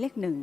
เลขหนึ่ง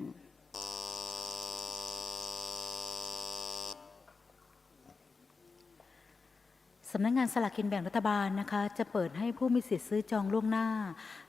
สำนักงานสลากกินแบ่งรัฐบาลนะคะ จะเปิดให้ผู้มีสิทธิ์ซื้อจองล่วงหน้า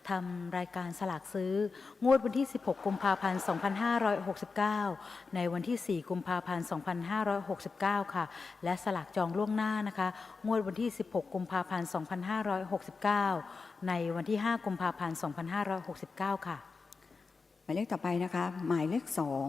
ทำรายการสลากซื้อ งวดวันที่ 16 กุมภาพันธ์ 2569 ในวันที่ 4 กุมภาพันธ์ 2569 ค่ะ และสลากจองล่วงหน้านะคะ งวดวันที่ 16 กุมภาพันธ์ 2569 ในวันที่ 5 กุมภาพันธ์ 2569 ค่ะ หมายเลขต่อไปนะคะ หมายเลขสอง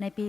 ในปี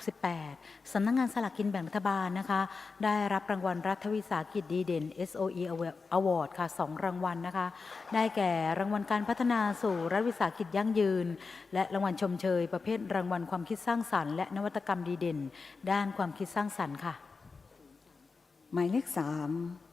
2568 สำนักงงานสลากกินแบ่งรัฐบาลนะคะ ได้รับรางวัลรัฐวิสาหกิจดีเด่น SOE Award ค่ะ 2 รางวัลนะคะ ได้แก่รางวัลการพัฒนาสู่รัฐวิสาหกิจยั่งยืน และรางวัลชมเชย ประเภทรางวัลความคิดสร้างสรรค์และนวัตกรรมดีเด่น ด้านความคิดสร้างสรรค์ค่ะ หมายเลข3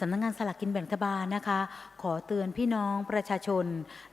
สำนักงานสลากกินแบ่งรัฐบาลนะคะ ขอเตือนพี่น้องประชาชน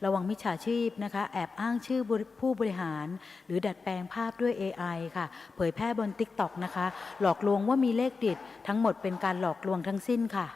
ระวังมิจฉาชีพนะคะ แอบอ้างชื่อบริผู้บริหาร หรือดัดแปลงภาพด้วย AI ค่ะ เผยแพร่บน TikTok นะคะ หลอกลวงว่ามีเลขดิดทั้งหมดเป็นการหลอกลวงทั้งสิ้นค่ะ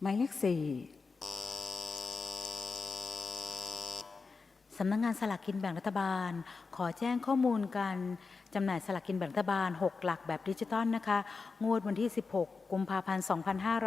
หมายเลขสี่สำนักงานสลากกินแบ่งรัฐบาล ขอแจ้งข้อมูลการจำหน่ายสลากกินแบ่งรัฐบาล 6 หลักแบบดิจิตอลนะคะ งวดวันที่ 16 กุมภาพันธ์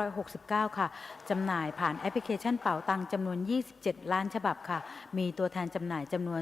2569 ค่ะ จำหน่ายผ่านแอปพลิเคชันเป๋าตังจำนวน 27 ล้านฉบับค่ะ มีตัวแทนจำหน่ายจำนวน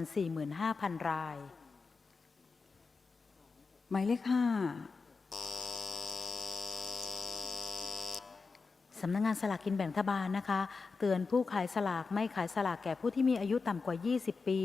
45,000 ราย หมายเลข5 สำนักงงานสลากกินแบ่งทบาลนะคะ เตือนผู้ขายสลากไม่ขายสลากแก่ผู้ที่มีอายุต่ำกว่า 20 ปี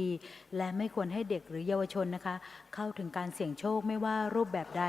และไม่ควรให้เด็กหรือเยาวชนนะคะ เข้าถึงการเสี่ยงโชคไม่ว่ารูปแบบใด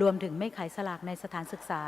รวมถึงไม่ขายสลากในสถานศึกษา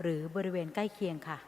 หรือบริเวณใกล้เคียงค่ะ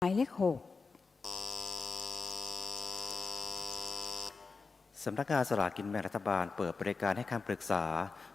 หมายเลข6 สำนักงานสลากกินแบ่งรัฐบาลเปิดบริการให้คำปรึกษา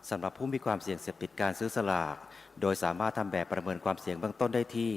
สำหรับผู้มีความเสี่ยงเสียบติดการซื้อสลาก โดยสามารถทำแบบประเมินความเสี่ยงเบื้องต้นได้ที่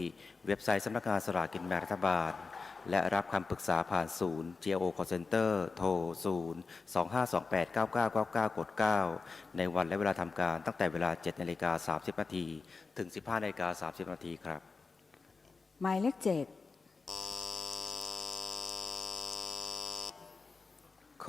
เว็บไซต์สำนักงานสลากกินแบ่งรัฐบาล และรับคำปรึกษาผ่านศูนย์ GIO Call Center โทร 0 2 5 2 8 9 9 9 9กด9ในวันและเวลาทำการตั้งแต่เวลา 7นาฬิกา30นาทีถึง 15นาฬิกา30นาทีครับ หมายเลข7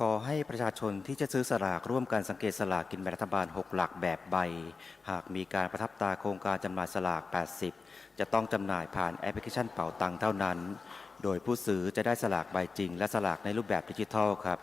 ขอให้ประชาชนที่จะซื้อสลากร่วมกันสังเกตสลากกินแบ่งรัฐบาล 6 หลักแบบใบ หากมีการประทับตาโครงการจำหน่ายสลาก 80 จะต้องจำหน่ายผ่านแอปพลิเคชันเป่าตังเท่านั้น โดยผู้ซื้อจะได้สลากใบจริง และสลากในรูปแบบดิจิทัลครับ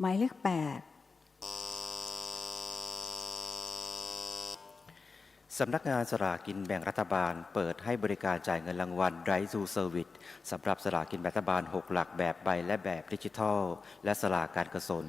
หมายเลข8 สำนักงานสลากกินแบ่งรัฐบาล เปิดให้บริการจ่ายเงินรางวัลไรซูเซอร์วิสสำหรับสลากกินแบ่งรัฐบาล 6 หลักแบบใบและแบบดิจิทัล และสลากการกุสน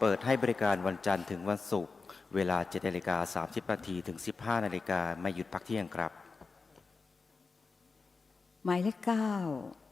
เปิดให้บริการวันจันทร์ถึงวันศุกร์เวลา7นาฬิกา30นาทีถึง 15นาฬิกาไม่หยุดพักเที่ยงครับ หมายเลข9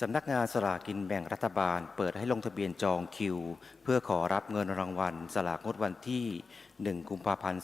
สำนักงานสลากกินแบ่งรัฐบาล เปิดให้ลงทะเบียนจองคิว เพื่อขอรับเงินรางวัล สลากงวดวันที่ 1 กุมภาพันธ์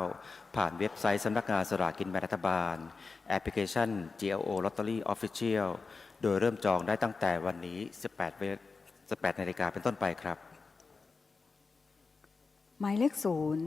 2569 ผ่านเว็บไซต์สำนักงานสลากกินแบ่งรัฐบาล แอปพลิเคชัน GLO Lottery Official โดยเริ่มจองได้ตั้งแต่วันนี้ 18เว18นาฬิกาเป็นต้นไปครับ หมายเลขศูนย์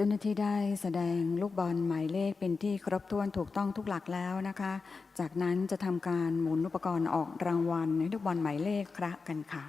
จ้าหน้าที่ได้แสดงลูกบอลหมายเลขเป็นที่ครบถ้วนถูกต้องทุกหลักแล้วนะคะ จากนั้นจะทำการหมุนอุปกรณ์ออกรางวัลในลูกบอลหมายเลขคระกันค่ะ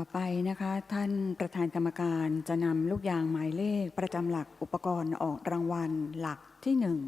ต่อไปนะคะ ท่านประธานกรรมการจะนำลูกยางหมายเลขประจำหลักอุปกรณ์ออกรางวัลหลักที่หนึ่ง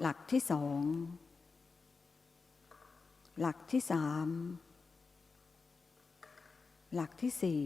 หลักที่สองหลักที่สามหลักที่สี่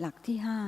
หลักที่ห้า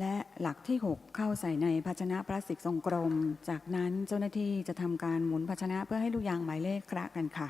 และหลักที่ 6 เข้าใส่ในภาชนะพลาสติกทรงกลม จากนั้นเจ้าหน้าที่จะทำการหมุนภาชนะเพื่อให้ลูกยางหมายเลขคละกันค่ะ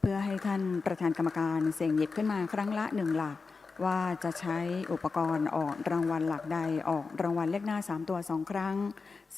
เพื่อให้ท่านประธานกรรมการเสี่ยงหยิบขึ้นมาครั้งละหนึ่งหลัก ว่าจะใช้อุปกรณ์ออกรางวัลหลักใดออกรางวัลเลขหน้า 3 ตัว 2 ครั้ง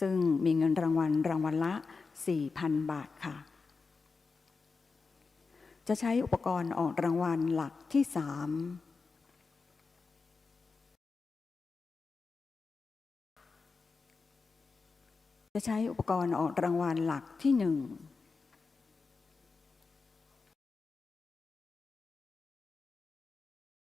ซึ่งมีเงินรางวัลรางวัลละ 4,000 บาทค่ะ จะใช้อุปกรณ์ออกรางวัลหลักที่ 3 จะใช้อุปกรณ์ออกรางวัลหลักที่หนึ่ง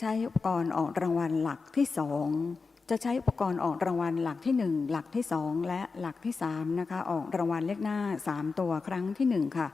ใช้อุปกรณ์ออกรางวัลหลักที่สองจะใช้อุปกรณ์ออกรางวัลหลักที่หนึ่งหลักที่สองและหลักที่สามนะคะ ออกรางวัลเลขหน้าสามตัวครั้งที่หนึ่งค่ะ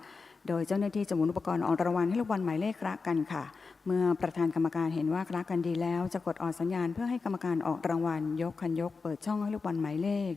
โดยเจ้าหน้าที่จะหมุนอุปกรณ์ออกรางวัลให้ลูกบอลหมายเลขคละกันค่ะ เมื่อประธานกรรมการเห็นว่าคละกันดีแล้ว จะกดออกสัญญาณเพื่อให้กรรมการออกรางวัลยกคันยก เปิดช่องให้ลูกบอลหมายเลข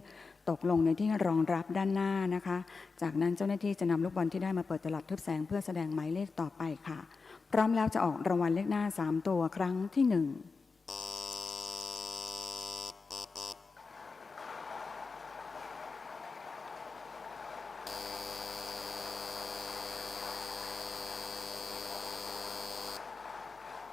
ตกลงในที่รองรับด้านหน้านะคะ จากนั้นเจ้าหน้าที่จะนำลูกบอลที่ได้มาเปิดตลับทึบแสงเพื่อแสดงหมายเลขต่อไปค่ะ พร้อมแล้วจะออกรางวัลเลขหน้า 3 ตัวครั้งที่ 1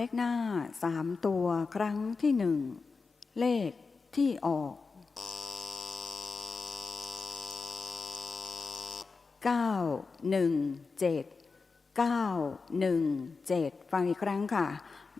เลขหน้าสามตัวครั้งที่หนึ่งเลขที่ออก 9 1 7 9 1 7 ฟังอีกครั้งค่ะ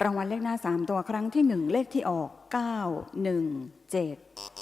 รางวัลเลขหน้า 3 ตัวครั้งที่ 1 เลขที่ออก 9 1 7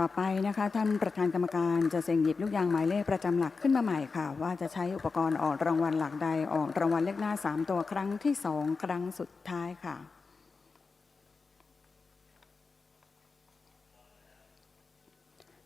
ต่อไปนะคะ ท่านประธานกรรมการจะเสี่ยงหยิบลูกยางหมายเลขประจำหลักขึ้นมาใหม่ค่ะ ว่าจะใช้อุปกรณ์ออกรางวัลหลักใดออกรางวัลเลขหน้า 3 ตัวครั้งที่ 2 ครั้งสุดท้ายค่ะ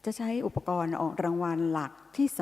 จะใช้อุปกรณ์ออกรางวัลหลักที่ 2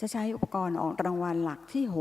จะใช้อุปกรณ์ออกรางวัลหลักที่ 6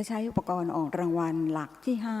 จะใช้อุปกรณ์ออกรางวัลหลักที่ห้า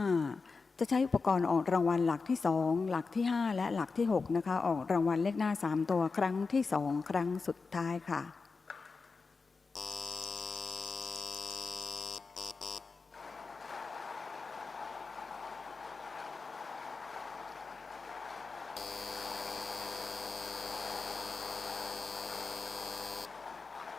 จะใช้อุปกรณ์ออกรางวัลหลักที่สองหลักที่ห้าและหลักที่หกนะคะ ออกรางวัลเลขหน้าสามตัวครั้งที่สองครั้งสุดท้ายค่ะ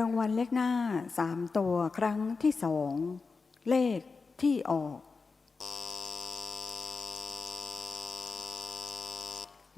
รางวัลเลขหน้า3ตัวครั้งที่สอง เลขที่ออก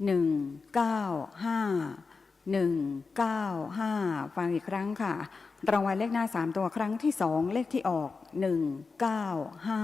หนึ่งเก้าห้าหนึ่งเก้าห้าฟังอีกครั้งค่ะ รางวัลเลขหน้า3ตัวครั้งที่สองเลขที่ออกหนึ่งเก้าห้า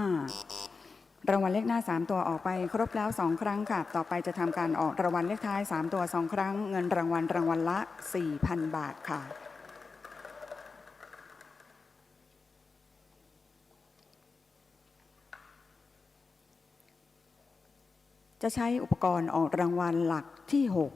รางวัลเลขหน้า 3 ตัวออกไปครบแล้ว 2 ครั้งค่ะ ต่อไปจะทำการออกรางวัลเลขท้าย 3 ตัว 2 ครั้ง เงินรางวัลรางวัลละ 4,000 บาทค่ะ จะใช้อุปกรณ์ออกรางวัลหลักที่ 6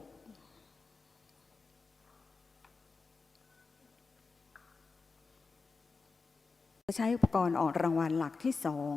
จะใช้อุปกรณ์ออกรางวัลหลักที่สอง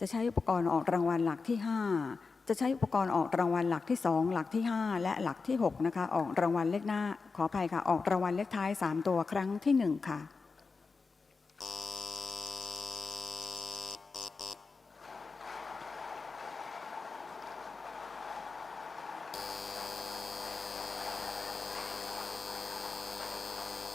จะใช้อุปกรณ์ออกรางวัลหลักที่5จะใช้อุปกรณ์ออกรางวัลหลักที่2หลักที่5และหลักที่6นะคะ ออกรางวัลเลขหน้า ขออภัยค่ะ ออกรางวัลเลขท้าย3ตัวครั้งที่1ค่ะ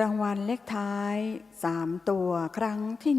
รางวัลเลขท้าย3ตัวครั้งที่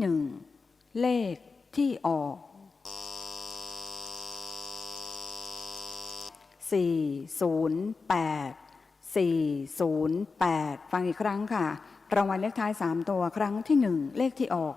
1เลขที่ออก4 408ฟังอีกครั้งค่ะ รางวัลเลขท้าย3ตัวครั้งที่1เลขที่ออก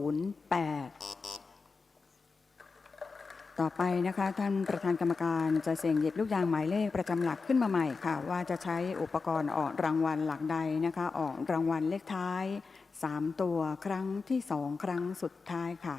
408 ต่อไปนะคะท่านประธานกรรมการจะเสี่ยงหยิบลูกยางหมายเลขประจำหลักขึ้นมาใหม่ค่ะ ว่าจะใช้อุปกรณ์ออกรางวัลหลักใดนะคะออกรางวัลเลขท้าย 3 ตัวครั้งที่ 2 ครั้งสุดท้ายค่ะ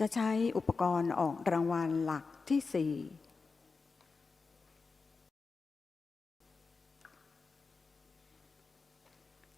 จะใช้อุปกรณ์ออกรางวัลหลักที่ 4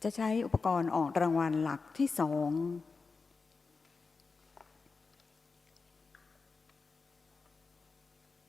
จะใช้อุปกรณ์ออกรางวัลหลักที่ 2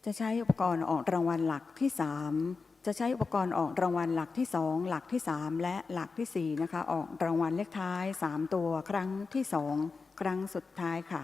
จะใช้อุปกรณ์ออกรางวัลหลักที่สามจะใช้อุปกรณ์ออกรางวัลหลักที่สองหลักที่สามและหลักที่สี่นะคะออกรางวัลเลขท้ายสามตัวครั้งที่สองครั้งสุดท้ายค่ะ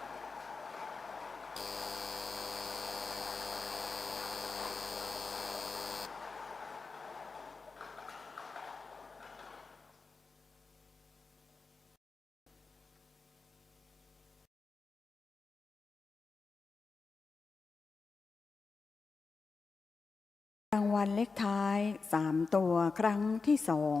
วัลเลขท้ายสามตัวครั้งที่สอง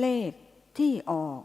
เลขที่ออก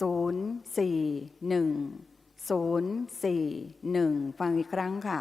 ศูนย์สี่หนึ่งศูนย์สี่หนึ่งฟังอีกครั้งค่ะ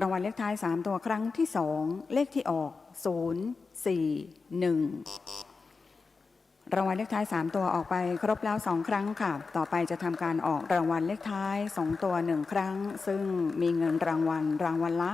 รางวัลเลขท้ายสามตัวครั้งที่สองเลขที่ออกศูนย์สี่หนึ่ง รางวัลเลขท้าย 3 ตัวออกไปครบแล้ว 2 ครั้งค่ะ ต่อไปจะทำการออกรางวัลเลขท้าย 2 ตัว 1 ครั้ง ซึ่งมีเงินรางวัลรางวัลละ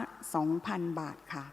2,000 บาทค่ะ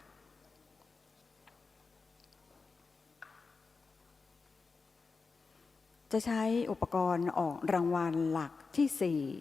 จะใช้อุปกรณ์ออกรางวัลหลักที่ 4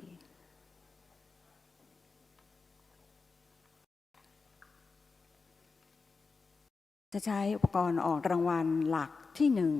จะใช้อุปกรณ์ออกรางวัลหลักที่หนึ่ง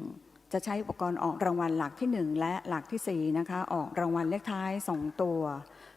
จะใช้อุปกรณ์ออกรางวัลหลักที่หนึ่งและหลักที่สี่นะคะออกรางวัลเลขท้ายสองตัว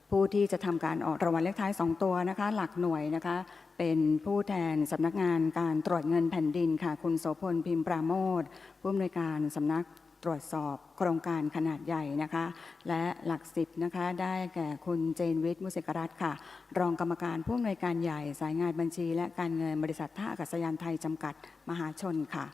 ผู้ที่จะทำการออกรางวัลเลขท้ายสองตัวนะคะ หลักหน่วยนะคะ เป็นผู้แทนสำนักงานการตรวจเงินแผ่นดินค่ะ คุณโสพลพิมพ์ปราโมทผู้อำนวยการสำนักตรวจสอบโครงการขนาดใหญ่นะคะ และหลักสิบนะคะได้แก่คุณเจนวิทย์มุสิกรัตค่ะ รองกรรมการผู้อำนวยการใหญ่ สายงานบัญชี และการเงินบริษัทท่าอากาศยานไทยจำกัดมหาชนค่ะ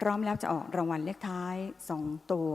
พร้อมแล้วจะออกรางวัลเลขท้าย 2 ตัว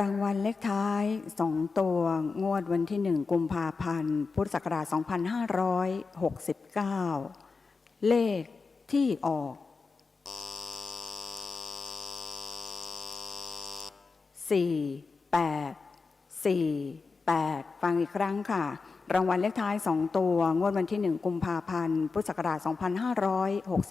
รางวัลเลขท้าย2ตัวงวดวันที่1กุมภาพันธ์ พุทธศักราช 2569 เลขที่ออก 4 8 4 8 ฟังอีกครั้งค่ะ รางวัลเลขท้าย 2 ตัว งวดวันที่ 1 กุมภาพันธ์ พุทธศักราช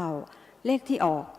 2569 เลขที่ออก 4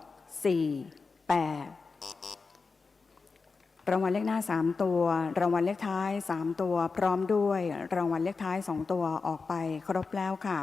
8 รางวัลเลขหน้า 3 ตัว รางวัลเลขท้าย 3 ตัว พร้อมด้วย รางวัลเลขท้าย 2 ตัวออกไปครบแล้วค่ะ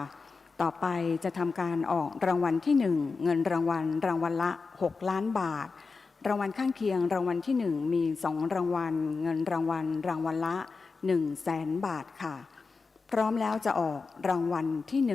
ต่อไปจะทำการออกรางวัลที่ 1 เงินรางวัลรางวัลละ 6 ล้านบาท รางวัลข้างเคียงรางวัลที่ 1 มี 2 รางวัล เงินรางวัลรางวัลละ 1 0 0 0 0แสนบาทค่ะ พร้อมแล้วจะออกรางวัลที่ 1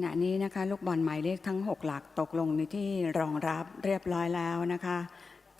ขณะนี้ นะคะลูกบอลหมายเลขทั้ง 6 หลักตกลงในที่รองรับเรียบร้อยแล้วนะคะ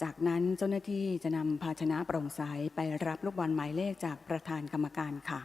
จากนั้นเจ้าหน้าที่จะนำภาชนะโปร่งใสไปรับลูกบอลหมายเลขจากประธานกรรมการค่ะ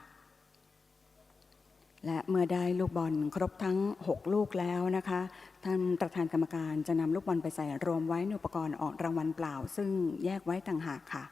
และเมื่อได้ลูกบอลครบทั้ง 6 ลูกแล้วนะคะ ท่านประธานกรรมการจะนำลูกบอลไปใส่รวมไว้ในอุปกรณ์ออกรางวัลเปล่า ซึ่งแยกไว้ต่างหากค่ะ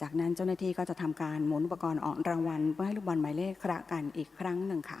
จากนั้นเจ้าหน้าที่ก็จะทำการหมุนอุปกรณ์ออกรางวัลเพื่อให้ลูกบอลหมายเลขคระกันอีกครั้งหนึ่งค่ะ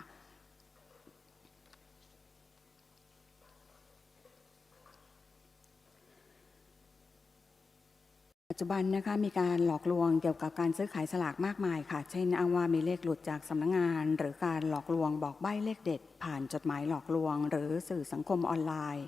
ปัจจุบันนะคะมีการหลอกลวงเกี่ยวกับการซื้อขายสลากมากมายค่ะ เช่นอ้างว่ามีเลขหลุดจากสำนักงาน หรือการหลอกลวงบอกใบ้เลขเด็ด ผ่านจดหมายหลอกลวง หรือสื่อสังคมออนไลน์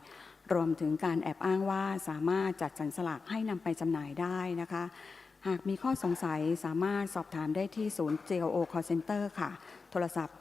รวมถึงการแอบอ้างว่าสามารถจัดสรรสลากให้นำไปจำหน่ายได้นะคะ หากมีข้อสงสัยสามารถสอบถามได้ที่ศูนย์ JO Call Center ค่ะ โทรศัพท์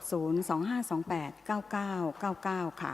025289999 ค่ะ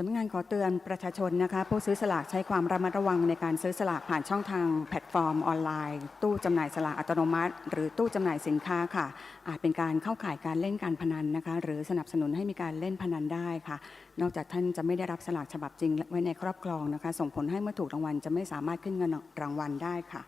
สำนักงานขอเตือนประชาชนนะคะ ผู้ซื้อสลากใช้ความระมัดระวังในการซื้อสลากผ่านช่องทางแพลตฟอร์มออนไลน์ ตู้จำหน่ายสลากอัตโนมัติ หรือตู้จำหน่ายสินค้าค่ะ อาจเป็นการเข้าข่ายการเล่นการพนันนะคะ หรือสนับสนุนให้มีการเล่นพนันได้ค่ะ นอกจากท่านจะไม่ได้รับสลากฉบับจริงไว้ในครอบครองนะคะ ส่งผลให้เมื่อถูกรางวัลจะไม่สามารถขึ้นเงินรางวัลได้ค่ะ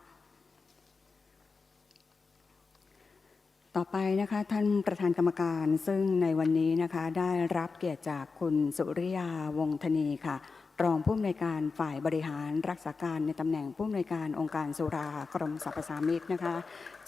ต่อไปนะคะท่านประธานกรรมการซึ่งในวันนี้นะคะได้รับเกียรติจากคุณสุริยาวงศ์ธนีค่ะ รองผู้อำนวยการฝ่ายบริหารรักษาการในตำแหน่งผู้อำนวยการองค์การสุรากรมสรรพสามิตนะคะ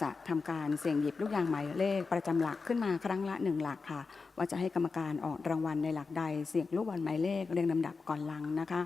จะทำการเสี่ยงหยิบลูกยางหมายเลขประจำหลักขึ้นมาครั้งละหนึ่งหลักค่ะ ว่าจะให้กรรมการออกรางวัลในหลักใดเสี่ยงลูกบอลหมายเลขเรียงลำดับก่อนลังนะคะ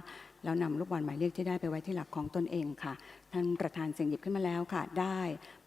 แล้วนำลูกบอลหมายเลขที่ได้ไปไว้ที่หลักของตนเองค่ะ ท่านประธานเสียงหยิบขึ้นมาแล้วค่ะ ได้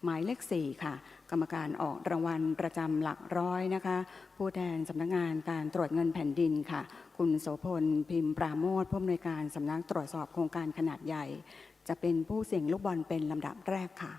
หมายเลข4ค่ะ กรรมการออกรางวัลประจำหลักร้อยนะคะ ผู้แทนสำนักงานการตรวจเงินแผ่นดินค่ะ คุณโสพลพิมพ์ปราโมทผู้อำนวยการสำนักตรวจสอบโครงการขนาดใหญ่ จะเป็นผู้เสี่ยงลูกบอลเป็นลำดับแรกค่ะ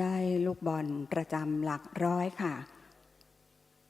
ได้ลูกบอลประจำหลักร้อยค่ะ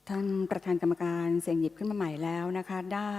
ท่านประธานกรรมการเสียงหยิบขึ้นมาใหม่แล้วนะคะ ได้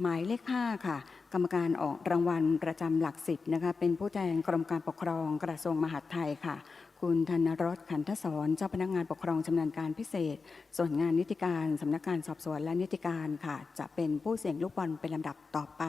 หมายเลข5ค่ะ กรรมการออกรางวัลประจำหลักสิบนะคะ เป็นผู้แทนกรมการปกครองกระทรวงมหาดไทยค่ะ คุณธนรสขันทศรเจ้าพนักงานปกครองชำนาญการพิเศษ ส่วนงานนิติการสำนักงานสอบสวนและนิติการค่ะ จะเป็นผู้เสี่ยงลูกบอลเป็นลำดับต่อไป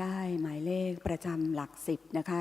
ได้หมายเลขประจำห ลักสิบนะคะ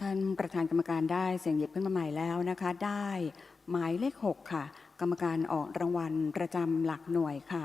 ท่านประธานกรรมการได้เสียงหยิบขึ้นมาใหม่แล้วนะคะ ได้หมายเลขหกค่ะ กรรมการออกรางวัลประจำหลักหน่วยค่ะ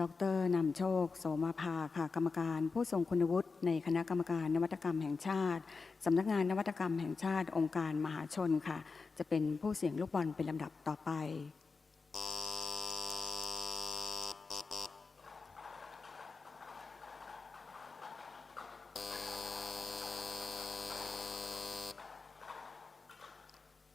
ดรนำโชค โสมาภาค่ะ กรรมการผู้ทรงคุณวุฒิในคณะกรรมการนวัตกรรมแห่งชาติสำนักงานนวัตกรรมแห่งชาติองค์การมหาชนค่ะ จะเป็นผู้เสี่ยงลูกบอลเป็นลำดับต่อไป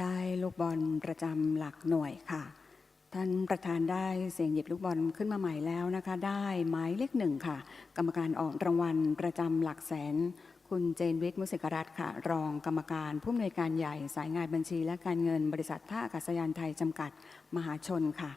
ได้ลู กบอลประจำหลักหน่วยค่ะ ท่านประธานได้เสียงหยิบลูกบอลขึ้นมาใหม่แล้วนะคะ ได้หมายเลขหนึ่งค่ะ กรรมการออกรางวัลประจำหลักแสน คุณเจนวิทย์มุสิกรัตค่ะ รองกรรมการผู้อำนวยการใหญ่สายงานบัญชี และการเงินบริษัทท่าอากาศยานไทยจำกัดมหาชนค่ะ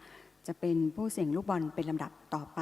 จะเป็นผู้เสี่ยงลูกบอลเป็นลำดับต่อไป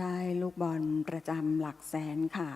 ได้ลูกบอล ประจำหลักแสนค่ะ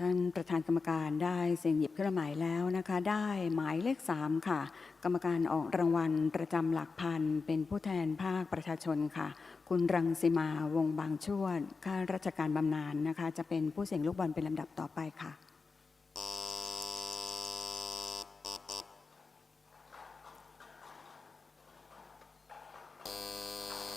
ท่านประธานกรรมการได้เสียงหยิบขึ้นมาใหม่แล้วนะคะ ได้หมายเลขสามค่ะ กรรมการออกรางวัลประจำหลักพัน เป็นผู้แทนภาคประชาชนค่ะ คุณรังสีมาวงบางช่วข้าราชการบำนาญนะคะ จะเป็นผู้เสี่ยงลูกบอลเป็นลำดับต่อไปค่ะ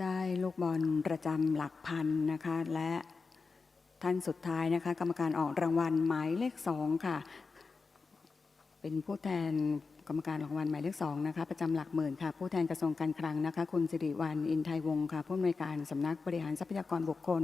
ได้ ลูกบอลประจำหลักพันนะคะ และท่านสุดท้ายนะคะ กรรมการออกรางวัลหมายเลขสองค่ะ เป็นผู้แทนกรรมการรางวัลหมายเลขสองนะคะประจำหลักหมื่นค่ะ ผู้แทนกระทรวงการคลังนะคะ คุณสิริวัลอินไทยวงศ์ค่ะผู้อำนวยการสำนักบริหารทรัพยากรบุคคล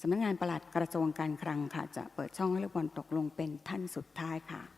สำนักงานปลัดกระทรวงการคลังค่ะ จะเปิดช่องให้ลูกบอลตกลงเป็นท่านสุดท้ายค่ะ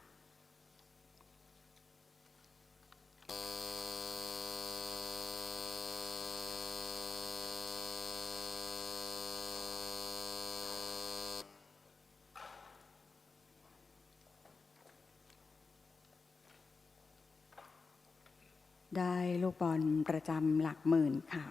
ได้ลูกบอลประจำหลักหมื่นค่ะ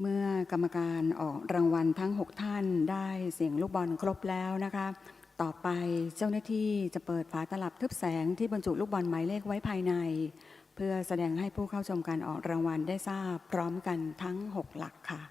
เมื่อกรรมการออกรางวัลทั้ง 6 ท่านได้เสียงลูกบอลครบแล้วนะคะ ต่อไปเจ้าหน้าที่จะเปิดฝาตลับทึบแสงที่บรรจุลูกบอลหมายเลขไว้ภายใน เพื่อแสดงให้ผู้เข้าชมการออกรางวัลได้ทราบพร้อมกันทั้ง 6 หลักค่ะ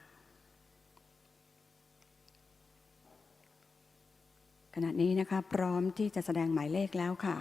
ขณะนี้นะคะพร้อมที่จะแสดงหมายเลขแล้วค่ะ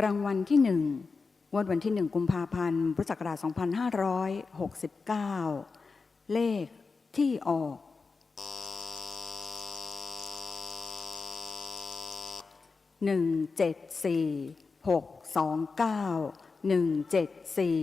รางวัลที่1งวดวันที่1กุมภาพันธ์ พุทธศักราช 2569 เลขที่ออก หนึ่งเจ็ดสี่หกสองเก้าหนึ่งเจ็ดสี่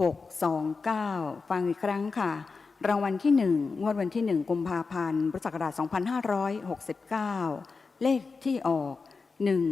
หกสองเก้าฟังอีกครั้งค่ะ รางวัลที่หนึ่งงวดวันที่หนึ่งกุมภาพันธ์ พุทธศักราช 2569 เลขที่ออก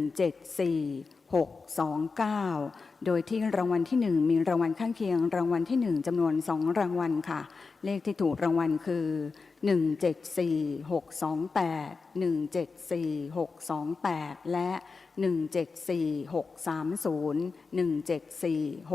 174 629 โดยที่รางวัลที่หนึ่งมีรางวัลข้างเคียง รางวัลที่หนึ่งจำนวนสองรางวัลค่ะ เลขที่ถูกรางวัลคือ 174 628 174 628 และ 174 630 174 630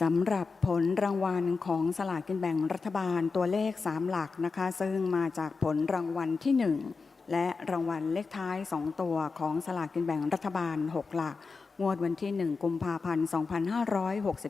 สำหรับผลรางวัลของสลากกินแบ่งรัฐบาลตัวเลข 3 หลักนะคะ ซึ่งมาจากผลรางวัลที่ 1 และรางวัลเลขท้าย 2 ตัวของสลากกินแบ่งรัฐบาล 6 หลัก งวดวันที่ 1 กุมภาพันธ์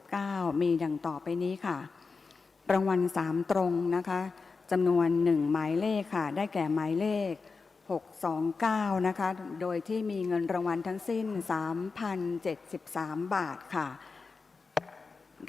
2569 มีดังต่อไปนี้ค่ะ รางวัล 3 ตรงนะคะจำนวน 1 หมายเลขค่ะ ได้แก่หมายเลข 629 นะคะ โดยที่มีเงินรางวัลทั้งสิ้น 3,073 บาทค่ะ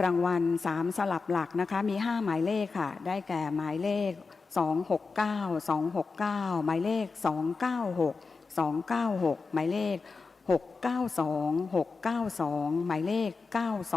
รางวัล 3 สลับหลักนะคะ มี 5 หมายเลขค่ะ ได้แก่หมายเลข 269 269 หมายเลข 296 296 หมายเลข 692 692 หมายเลข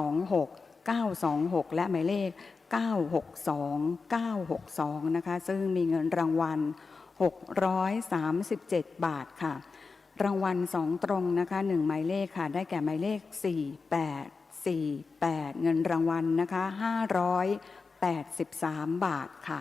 926 926 และหมายเลข 962 962 นะคะ ซึ่งมีเงินรางวัล 637 บาทค่ะ รางวัลสองตรงนะคะหนึ่งหมายเลขค่ะ ได้แก่หมายเลข 48 48 เงินรางวัลนะคะ 583 บาทค่ะ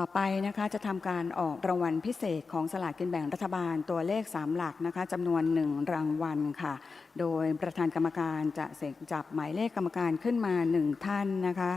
ต่อไปนะคะจะทำการออกรางวัลพิเศษของสลากกินแบ่งรัฐบาลตัวเลข 3 หลักนะคะจำนวน 1 รางวัลค่ะ โดยประธานกรรมการจะเสกจับหมายเลขกรรมการขึ้นมา 1 ท่านนะคะ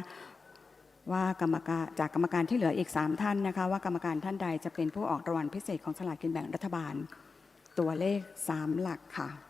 ว่ากรรมการจากกรรมการที่เหลืออีก 3 ท่านนะคะ ว่ากรรมการท่านใดจะเป็นผู้ออกรางวัลพิเศษของสลากกินแบ่งรัฐบาล ตัวเลข 3 หลักค่ะ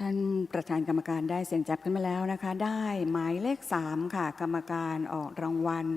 ท่านประธานกรรมการได้เสียงจับขึ้นมาแล้วนะคะ ได้หมายเลข 3 ค่ะ กรรมการออกรางวัล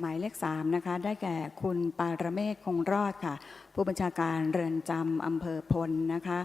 หมายเลข 3 นะคะ ได้แก่คุณปารเมศคงรอดค่ะ ผู้บัญชาการเรือนจำอำเภอพลนะคะ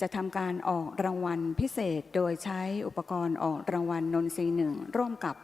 จะทำการออกรางวัลพิเศษโดยใช้อุปกรณ์ออกรางวัลนนทรีหนึ่งร่วมกับ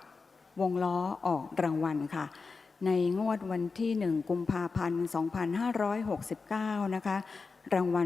วงล้อออกรางวัลค่ะในงวดวันที่ 1 กุมภาพันธ์ 2569 นะคะ รางวัล